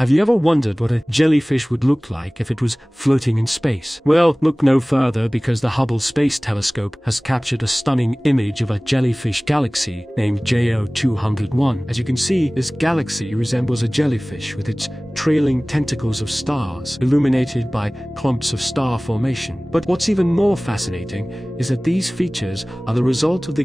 Have you ever wondered what a jellyfish would look like if it was floating in space? Well, look no further because the Hubble Space Telescope has captured a stunning image of a jellyfish galaxy named JO201. As you can see, this galaxy resembles a jellyfish with its trailing tentacles of stars, illuminated by clumps of star formation. But what's even more fascinating is that these features are the result of the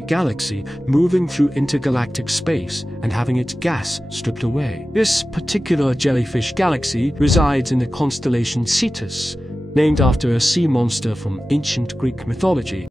galaxy moving through intergalactic space and having its gas stripped away. This particular jellyfish galaxy resides in the constellation Cetus, named after a sea monster from ancient Greek mythology.